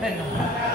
変な。